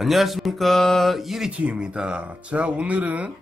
안녕하십니까. 1위팀입니다. 자 오늘은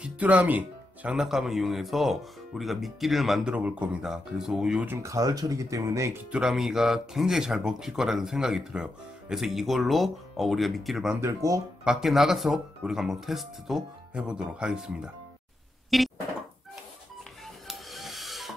귀뚜라미 장난감을 이용해서 우리가 미끼를 만들어 볼 겁니다. 그래서 요즘 가을철이기 때문에 귀뚜라미가 굉장히 잘 먹힐 거라는 생각이 들어요. 그래서 이걸로 어, 우리가 미끼를 만들고 밖에 나가서 우리가 한번 테스트도 해보도록 하겠습니다.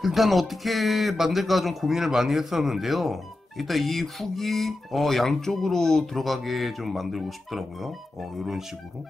일단 어떻게 만들까 좀 고민을 많이 했었는데요 일단 이 훅이 어, 양쪽으로 들어가게 좀 만들고 싶더라고요. 어, 이런 식으로.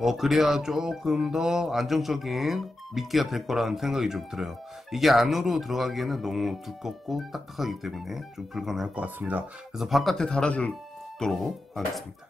어, 그래야 조금 더 안정적인 미끼가 될 거라는 생각이 좀 들어요. 이게 안으로 들어가기에는 너무 두껍고 딱딱하기 때문에 좀 불가능할 것 같습니다. 그래서 바깥에 달아주도록 하겠습니다.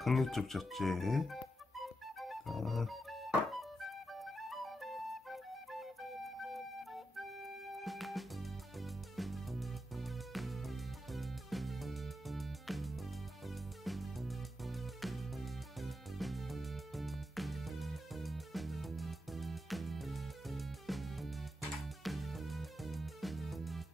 강력적 젖제. 어,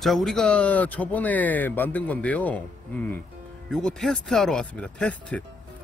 자 우리가 저번에 만든 건데요. 음 요거 테스트 하러 왔습니다. 테스트.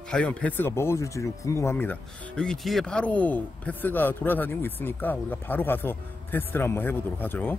과연 베스가 먹어줄지 좀 궁금합니다. 여기 뒤에 바로 베스가 돌아다니고 있으니까 우리가 바로 가서 테스트를 한번 해보도록 하죠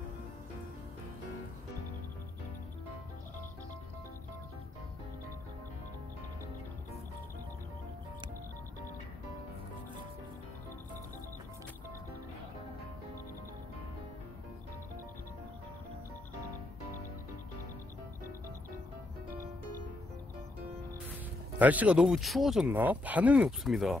날씨가 너무 추워졌나? 반응이 없습니다.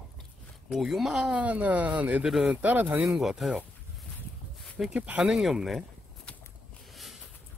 뭐 요만한 애들은 따라다니는 것 같아요. 이렇게 반응이 없네.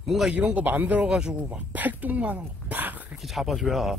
뭔가 이런 거 만들어가지고 막 팔뚝만한 거 팍 이렇게 잡아줘야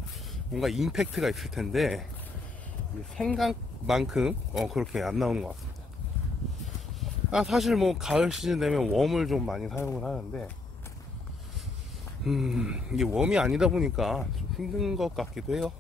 뭔가 임팩트가 있을 텐데 생각만큼 어 그렇게 안 나오는 것 같습니다. 아 사실 뭐 가을 시즌 되면 웜을 좀 많이 사용을 하는데 음 이게 웜이 아니다 보니까 좀 힘든 것 같기도 해요.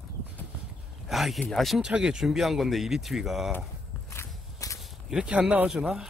야 이게 야심차게 준비한 건데 이리티비가 이렇게 안 나와주나?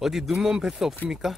어디 눈먼 베스 없습니까?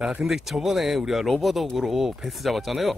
야 근데 저번에 우리가 러버덕으로 베스 잡았잖아요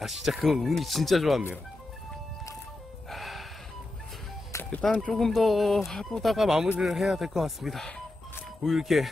아 진짜 그건 운이 진짜 좋았네요 일단 조금 더 해보다가 마무리를 해야 될 것 같습니다 뭐 이렇게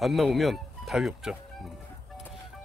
안 나오면 답이 없죠 음.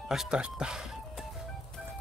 아쉽다 아쉽다.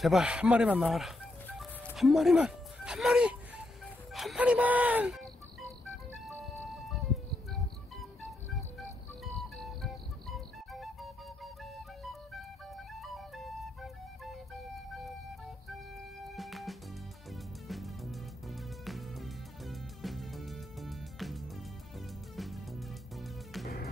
제발 한 마리만 나와라. 한 마리만 한 마리 한 마리만.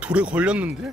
돌에 걸렸는데?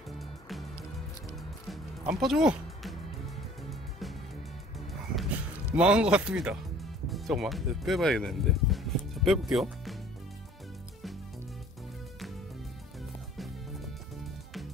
안 빠져! 망한 것 같습니다. 잠깐만, 빼봐야 되는데. 자, 빼볼게요.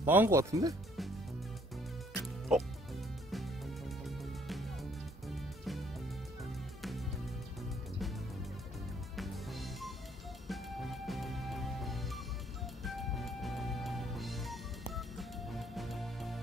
망한 것 같은데? 어?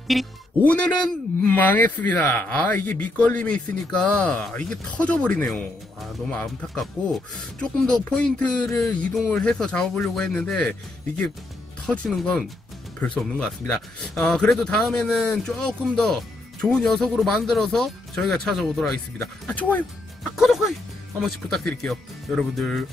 삐릭 오늘은 망했습니다. 아, 이게 밑걸림이 있으니까 이게 터져버리네요. 아, 너무 안타깝고, 조금 더 포인트를 이동을 해서 잡아보려고 했는데, 이게 터지는 건 별 수 없는 것 같습니다. 아, 그래도 다음에는 조금 더 좋은 녀석으로 만들어서 저희가 찾아오도록 하겠습니다. 아, 좋아요. 아, 구독하기 한 번씩 부탁드릴게요. 여러분들,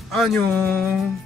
안녕.